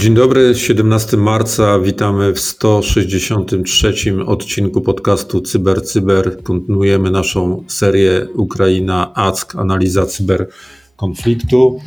Dzień dobry, 17 marca. Witamy w 163 odcinku podcastu Cyber Cyber. Kontynuujemy naszą serię Ukraina ACK, analiza cyberkonfliktu.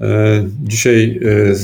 E, dzisiaj e,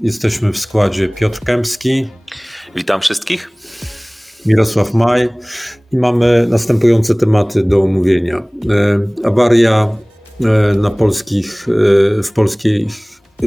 jesteśmy w składzie Piotr Kępski. Witam wszystkich. Mirosław Maj i mamy następujące tematy do omówienia. E, awaria na polskich, w polskiej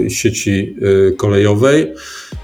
sieci kolejowej.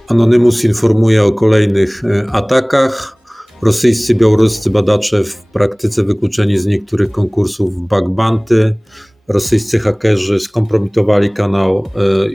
Anonymous informuje o kolejnych atakach. Rosyjscy, białoruscy badacze w praktyce wykluczeni z niektórych konkursów Bagbanty. Rosyjscy hakerzy skompromitowali kanał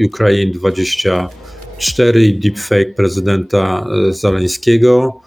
Ukraine 24 i deepfake prezydenta Zaleńskiego.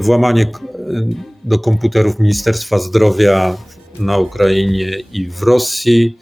Włamanie do komputerów Ministerstwa Zdrowia na Ukrainie i w Rosji,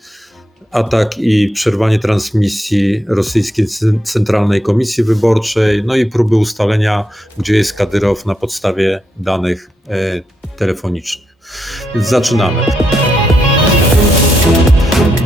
atak i przerwanie transmisji rosyjskiej Centralnej Komisji Wyborczej, no i próby ustalenia, gdzie jest Kadyrow na podstawie danych telefonicznych. Więc zaczynamy.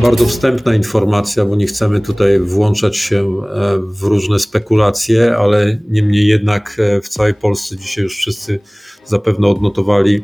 Bardzo wstępna informacja, bo nie chcemy tutaj włączać się w różne spekulacje, ale niemniej jednak w całej Polsce dzisiaj już wszyscy zapewne odnotowali,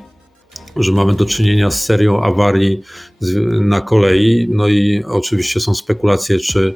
że mamy do czynienia z serią awarii na kolei. No i oczywiście są spekulacje, czy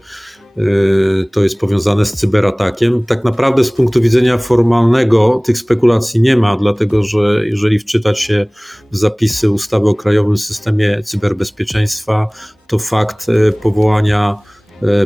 to jest powiązane z cyberatakiem. Tak naprawdę z punktu widzenia formalnego tych spekulacji nie ma, dlatego że jeżeli wczytać się w zapisy ustawy o Krajowym Systemie Cyberbezpieczeństwa, to fakt powołania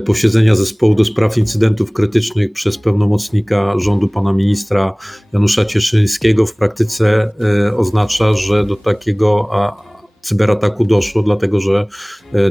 posiedzenia zespołu do spraw incydentów krytycznych przez pełnomocnika rządu pana ministra Janusza Cieszyńskiego w praktyce oznacza, że do takiego cyberataku doszło, dlatego że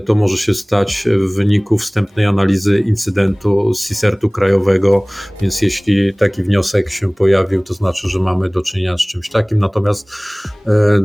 to może się stać w wyniku wstępnej analizy incydentu CSERT-u krajowego, więc jeśli taki wniosek się pojawił, to znaczy, że mamy do czynienia z czymś takim. Natomiast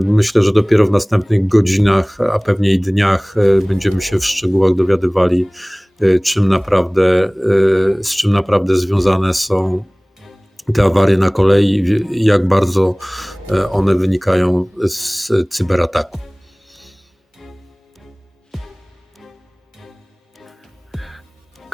myślę, że dopiero w następnych godzinach, a pewnie i dniach będziemy się w szczegółach dowiadywali, czym naprawdę, z czym naprawdę związane są te awarie na kolei, jak bardzo one wynikają z cyberataku.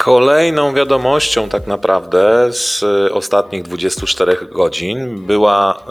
Kolejną wiadomością, tak naprawdę, z ostatnich 24 godzin była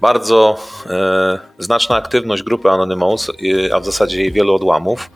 bardzo znaczna aktywność grupy Anonymous, a w zasadzie jej wielu odłamów,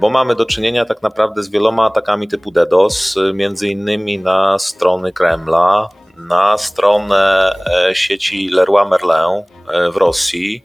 bo mamy do czynienia tak naprawdę z wieloma atakami typu DDoS, między innymi na strony Kremla, na stronę sieci Leroy Merlin w Rosji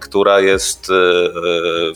która jest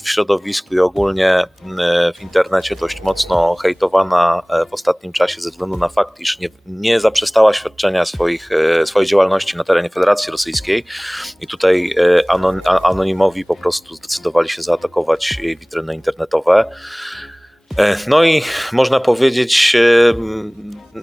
w środowisku i ogólnie w internecie dość mocno hejtowana w ostatnim czasie ze względu na fakt, iż nie, nie zaprzestała świadczenia swoich, swojej działalności na terenie Federacji Rosyjskiej i tutaj anonimowi po prostu zdecydowali się zaatakować jej witryny internetowe. No i można powiedzieć,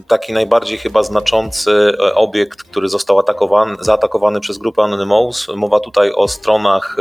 taki najbardziej chyba znaczący obiekt, który został atakowany, zaatakowany przez grupę Anonymous. Mowa tutaj o stronach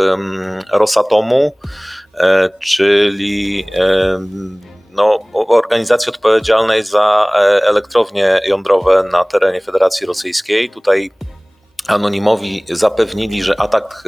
Rosatomu, czyli no, organizacji odpowiedzialnej za elektrownie jądrowe na terenie Federacji Rosyjskiej. Tutaj Anonimowi zapewnili, że atak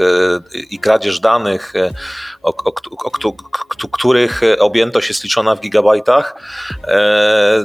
i kradzież danych, o, o, o, których objętość jest liczona w gigabajtach,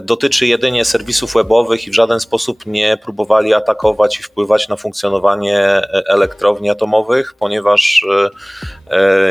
dotyczy jedynie serwisów webowych i w żaden sposób nie próbowali atakować i wpływać na funkcjonowanie elektrowni atomowych, ponieważ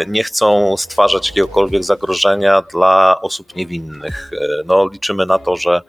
nie chcą stwarzać jakiegokolwiek zagrożenia dla osób niewinnych. No, liczymy na to, że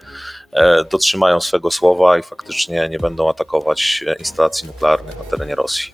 dotrzymają swego słowa i faktycznie nie będą atakować instalacji nuklearnych na terenie Rosji.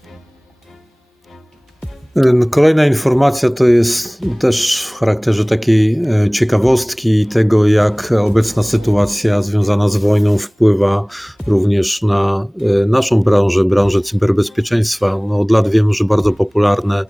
Kolejna informacja to jest też w charakterze takiej ciekawostki tego, jak obecna sytuacja związana z wojną wpływa również na naszą branżę, branżę cyberbezpieczeństwa. No od lat wiemy, że bardzo popularne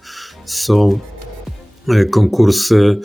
są konkursy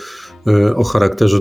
o charakterze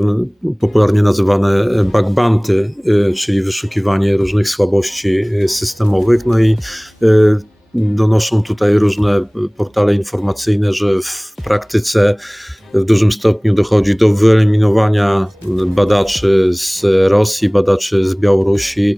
popularnie nazywane bugbanty, czyli wyszukiwanie różnych słabości systemowych. No i donoszą tutaj różne portale informacyjne, że w praktyce w dużym stopniu dochodzi do wyeliminowania badaczy z Rosji, badaczy z Białorusi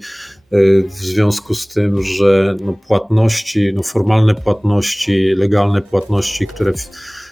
w związku z tym, że no płatności, no formalne płatności, legalne płatności, które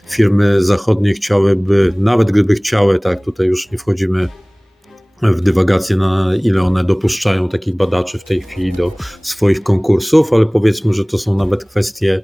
firmy zachodnie chciałyby, nawet gdyby chciały, tak, tutaj już nie wchodzimy w dywagację, na ile one dopuszczają takich badaczy w tej chwili do swoich konkursów, ale powiedzmy, że to są nawet kwestie,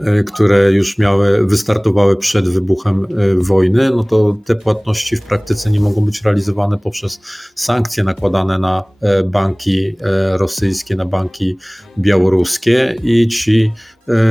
e, które już miały, wystartowały przed wybuchem e, wojny, no to te płatności w praktyce nie mogą być realizowane poprzez sankcje nakładane na e, banki rosyjskie, na banki białoruskie i ci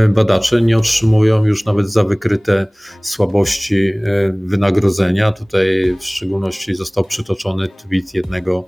badacze nie otrzymują już nawet za wykryte słabości wynagrodzenia. Tutaj w szczególności został przytoczony tweet jednego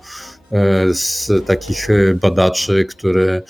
e, z takich badaczy, który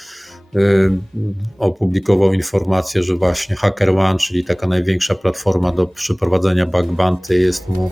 opublikował informację, że właśnie HackerOne, czyli taka największa platforma do przeprowadzenia bug bounty, jest mu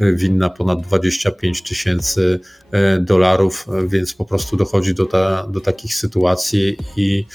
winna ponad 25 tysięcy dolarów, więc po prostu dochodzi do, ta, do takich sytuacji i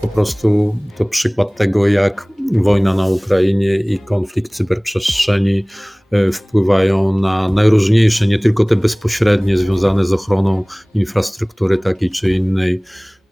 po prostu to przykład tego, jak wojna na Ukrainie i konflikt cyberprzestrzeni E, wpływają na najróżniejsze, nie tylko te bezpośrednie związane z ochroną infrastruktury takiej czy innej,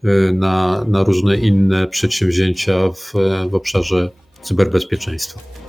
e, na, na różne inne przedsięwzięcia w, w obszarze cyberbezpieczeństwa.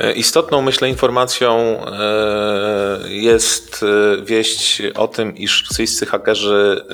E, istotną, myślę, informacją jest wieść o tym, iż rosyjscy hakerzy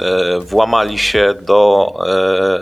włamali się do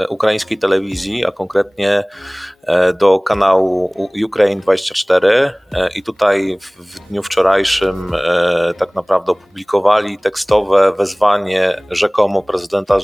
ukraińskiej telewizji, a konkretnie E, do kanału Ukraine24 e, i tutaj w dniu wczorajszym e, tak naprawdę opublikowali tekstowe wezwanie rzekomo prezydenta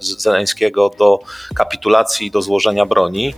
Zeleńskiego do kapitulacji i do złożenia broni.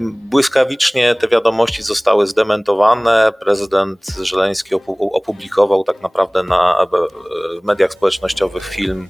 Błyskawicznie te wiadomości zostały zdementowane. Prezydent Żeleński opublikował tak naprawdę na mediach społecznościowych film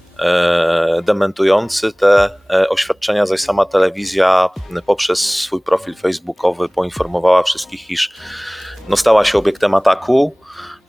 dementujący te oświadczenia, zaś sama telewizja poprzez przez swój profil facebookowy poinformowała wszystkich, iż no, stała się obiektem ataku.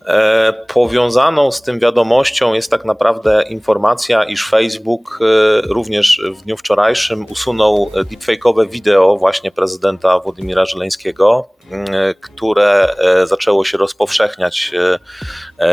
E, powiązaną z tym wiadomością jest tak naprawdę informacja, iż Facebook e, również w dniu wczorajszym usunął deepfake'owe wideo właśnie prezydenta Władimira Żeleńskiego, e, które zaczęło się rozpowszechniać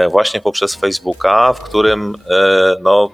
właśnie poprzez Facebooka, w którym no,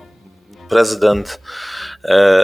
prezydent E,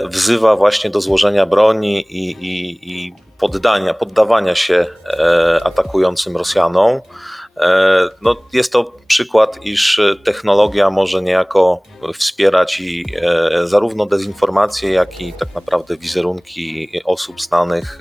wzywa właśnie do złożenia broni i, i, i poddania, poddawania się e, atakującym Rosjanom. E, no, jest to przykład, iż technologia może niejako wspierać i zarówno dezinformację, jak i tak naprawdę wizerunki osób znanych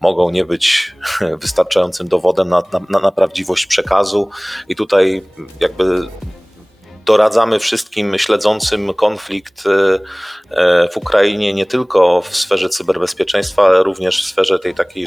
mogą nie być wystarczającym dowodem na, na, na prawdziwość przekazu. I tutaj jakby doradzamy wszystkim śledzącym konflikt e, e, w Ukrainie nie tylko w sferze cyberbezpieczeństwa, ale również w sferze tej takiej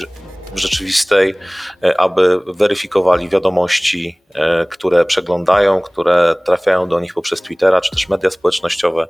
rzeczywistej, e, aby weryfikowali wiadomości, które przeglądają, które trafiają do nich poprzez Twittera czy też media społecznościowe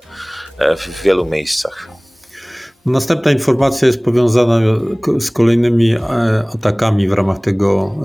w wielu miejscach. Następna informacja jest powiązana z kolejnymi atakami w ramach tego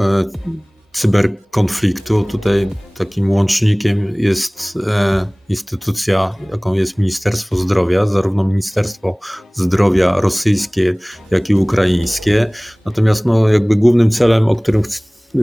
cyberkonfliktu. Tutaj takim łącznikiem jest e, instytucja, jaką jest Ministerstwo Zdrowia, zarówno Ministerstwo Zdrowia rosyjskie, jak i ukraińskie. Natomiast no, jakby głównym celem, o którym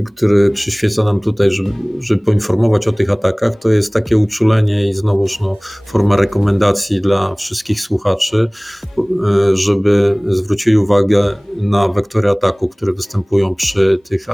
który przyświeca nam tutaj, żeby, żeby, poinformować o tych atakach, to jest takie uczulenie i znowuż no, forma rekomendacji dla wszystkich słuchaczy, e, żeby zwrócili uwagę na wektory ataku, które występują przy tych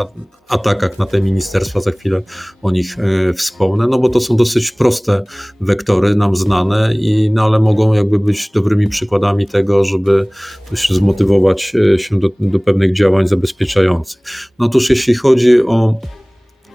atakach na te ministerstwa. Za chwilę o nich e, wspomnę, no bo to są dosyć proste wektory, nam znane, i, no, ale mogą jakby być dobrymi przykładami tego, żeby zmotywować e, się do, do pewnych działań zabezpieczających. No otóż jeśli chodzi chodzi o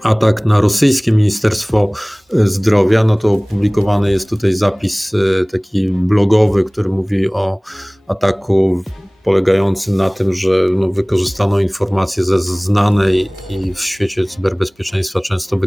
atak na rosyjskie Ministerstwo e, Zdrowia, no to opublikowany jest tutaj zapis e, taki blogowy, który mówi o ataku polegającym na tym, że no, wykorzystano informacje ze znanej i w świecie cyberbezpieczeństwa często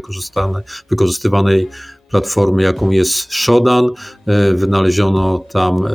wykorzystywanej platformy, jaką jest Shodan. E, wynaleziono tam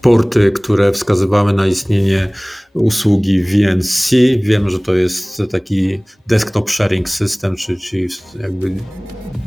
porty, które wskazywały na istnienie usługi VNC. Wiem, że to jest taki desktop sharing system, czyli jakby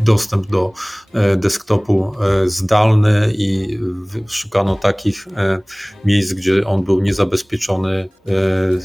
dostęp do e, desktopu e, zdalny i szukano takich e, miejsc, gdzie on był niezabezpieczony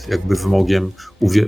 jakby wymogiem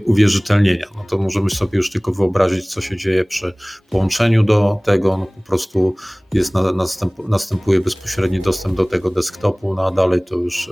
uwierzytelnienia. No to możemy sobie już tylko wyobrazić, co się dzieje przy połączeniu do tego. No po prostu jest następ, następuje bezpośredni dostęp do tego desktopu, no a dalej to już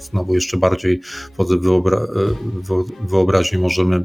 znowu jeszcze bardziej wodze wyobra wyobraźni możemy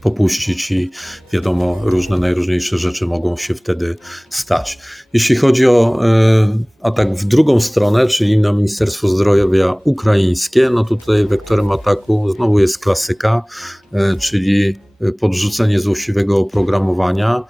popuścić i wiadomo, różne najróżniejsze rzeczy mogą się wtedy stać. Jeśli chodzi o e, atak w drugą stronę, czyli na Ministerstwo Zdrowia ukraińskie, no tutaj wektorem ataku znowu jest klasyka, e, czyli podrzucenie złośliwego oprogramowania e,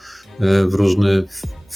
w różny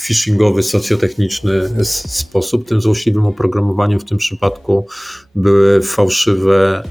phishingowy, socjotechniczny sposób. Tym złośliwym oprogramowaniem w tym przypadku były fałszywe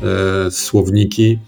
słowniki,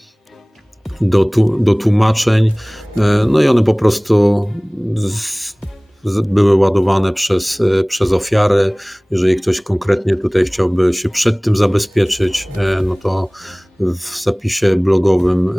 do, do tłumaczeń, e, no i one po prostu z, z, były ładowane przez, e, przez ofiary. Jeżeli ktoś konkretnie tutaj chciałby się przed tym zabezpieczyć, e, no to w zapisie blogowym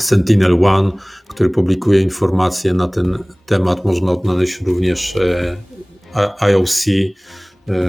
Sentinel One, który publikuje informacje na ten temat, można odnaleźć również IOC.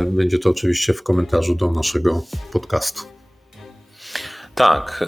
Będzie to oczywiście w komentarzu do naszego podcastu. Tak. E,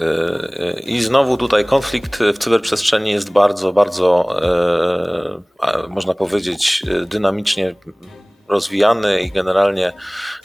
e, I znowu tutaj konflikt w cyberprzestrzeni jest bardzo, bardzo, e, można powiedzieć, dynamicznie rozwijany i generalnie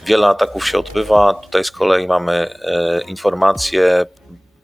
wiele ataków się odbywa. Tutaj z kolei mamy informacje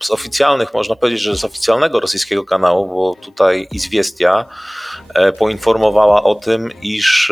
z oficjalnych, można powiedzieć, że z oficjalnego rosyjskiego kanału, bo tutaj Izwiestia poinformowała o tym, iż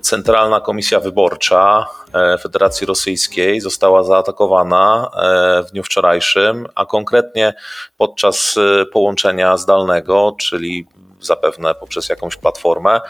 Centralna Komisja Wyborcza e, Federacji Rosyjskiej została zaatakowana e, w dniu wczorajszym, a konkretnie podczas e, połączenia zdalnego, czyli zapewne poprzez jakąś platformę,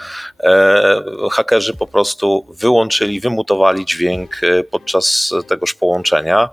hakerzy po prostu wyłączyli, wymutowali dźwięk podczas tegoż połączenia.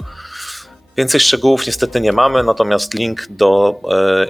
Więcej szczegółów niestety nie mamy, natomiast link do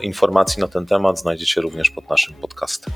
informacji na ten temat znajdziecie również pod naszym podcastem.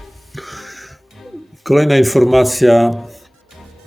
Kolejna informacja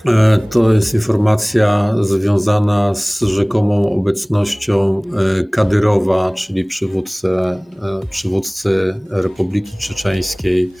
e, to jest informacja związana z rzekomą obecnością e, Kadyrowa, czyli przywódcy, e, przywódcy Republiki Czeczeńskiej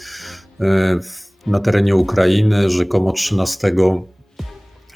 na terenie Ukrainy. Rzekomo 13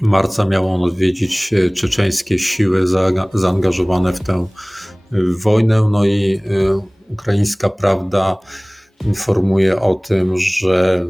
marca miał on odwiedzić czeczeńskie siły zaangażowane w tę wojnę. No i ukraińska prawda informuje o tym, że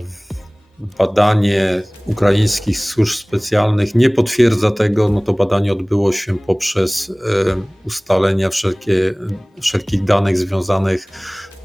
badanie ukraińskich służb specjalnych nie potwierdza tego, no to badanie odbyło się poprzez e, ustalenia wszelkie, wszelkich danych związanych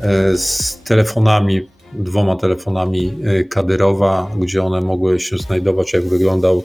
e, z telefonami, dwoma telefonami e, Kadyrowa, gdzie one mogły się znajdować, jak wyglądał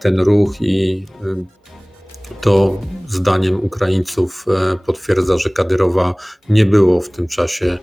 ten ruch i to zdaniem Ukraińców potwierdza, że Kadyrowa nie było w tym czasie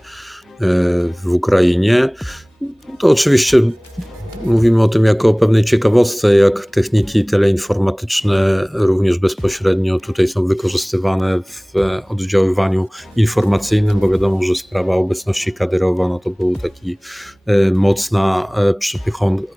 w Ukrainie. To oczywiście mówimy o tym jako o pewnej ciekawostce, jak techniki teleinformatyczne również bezpośrednio tutaj są wykorzystywane w oddziaływaniu informacyjnym, bo wiadomo, że sprawa obecności Kadyrowa no to był taki e, mocna e,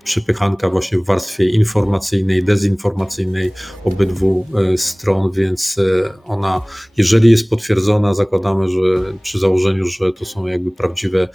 przypychanka właśnie w warstwie informacyjnej, dezinformacyjnej obydwu e, stron, więc ona, jeżeli jest potwierdzona, zakładamy, że przy założeniu, że to są jakby prawdziwe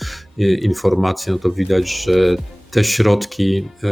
informacje, no to widać, że te środki, e,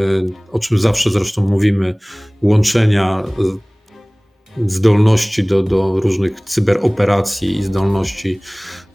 o czym zawsze zresztą mówimy, łączenia e, zdolności do, do różnych cyberoperacji i zdolności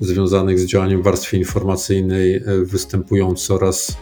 związanych z działaniem w warstwie informacyjnej e, występują coraz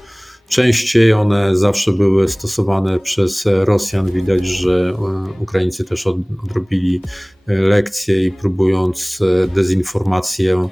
częściej. One zawsze były stosowane przez Rosjan. Widać, że Ukraińcy też odrobili lekcje i próbując dezinformację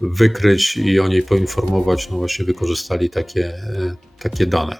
wykryć i o niej poinformować, no właśnie wykorzystali takie, e, takie dane.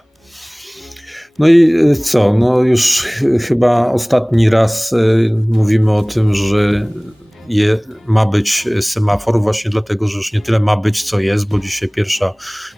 No i e, co? No już chyba ostatni raz mówimy o tym, że je, ma być semafor, właśnie dlatego, że już nie tyle ma być, co jest, bo dzisiaj pierwsza,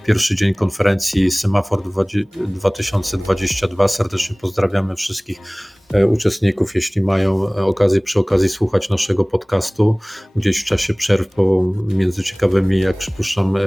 pierwszy dzień konferencji Semafor 2022. Serdecznie pozdrawiamy wszystkich e, uczestników, jeśli mają okazję przy okazji słuchać naszego podcastu gdzieś w czasie przerw pomiędzy ciekawymi, jak przypuszczam, e,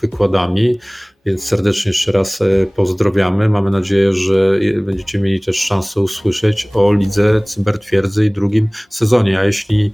wykładami. Więc serdecznie jeszcze raz pozdrawiamy. Mamy nadzieję, że będziecie mieli też szansę usłyszeć o lidze Cybertwierdzy i drugim sezonie, a jeśli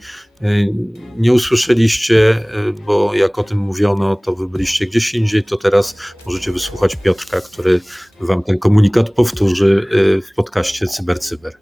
nie usłyszeliście, bo jak o tym mówiono, to wy byliście gdzieś indziej, to teraz możecie wysłuchać Piotrka, który wam ten komunikat powtórzy w podcaście CyberCyber.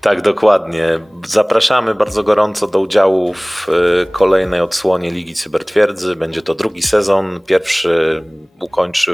Tak, dokładnie. Zapraszamy bardzo gorąco do udziału w kolejnej odsłonie Ligi Cybertwierdzy. Będzie to drugi sezon. Pierwszy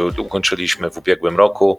ukończy, ukończyliśmy w ubiegłym roku.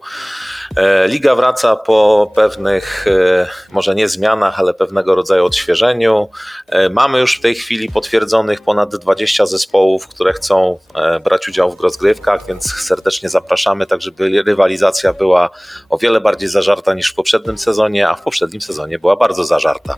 E, Liga wraca po pewnych, e, może nie zmianach, ale pewnego rodzaju odświeżeniu. E, mamy już w tej chwili potwierdzonych ponad 20 zespołów, które chcą brać udział w rozgrywkach, więc serdecznie zapraszamy, tak żeby rywalizacja była o wiele bardziej zażarta niż w poprzednim sezonie, a w poprzednim sezonie była bardzo zażarta.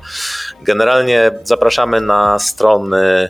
Generalnie zapraszamy na strony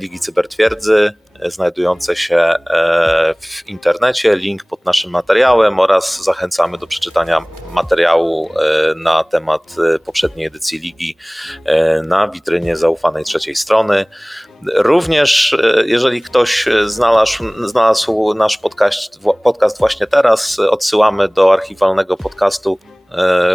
Ligi Cybertwierdzy znajdujące się e, w internecie, link pod naszym materiałem oraz zachęcamy do przeczytania materiału e, na temat e, poprzedniej edycji ligi na witrynie zaufanej trzeciej strony. Również, jeżeli ktoś znalazł, znalazł nasz podcast, podcast właśnie teraz, odsyłamy do archiwalnego podcastu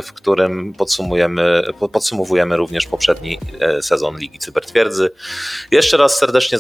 w którym podsumujemy, podsumowujemy również poprzedni e, sezon Ligi Cybertwierdzy. Jeszcze raz serdecznie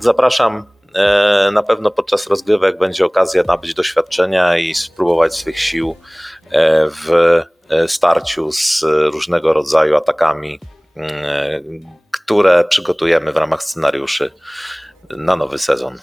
zapraszam. E, na pewno podczas rozgrywek będzie okazja nabyć doświadczenia i spróbować swych sił e, w starciu z różnego rodzaju atakami, które przygotujemy w ramach scenariuszy na nowy sezon.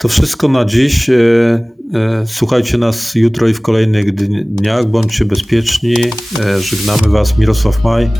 To wszystko na dziś. E, e, słuchajcie nas jutro i w kolejnych dniach. Bądźcie bezpieczni. E, żegnamy Was Mirosław Maj.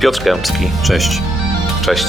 Piotr Kępski. Cześć. Cześć.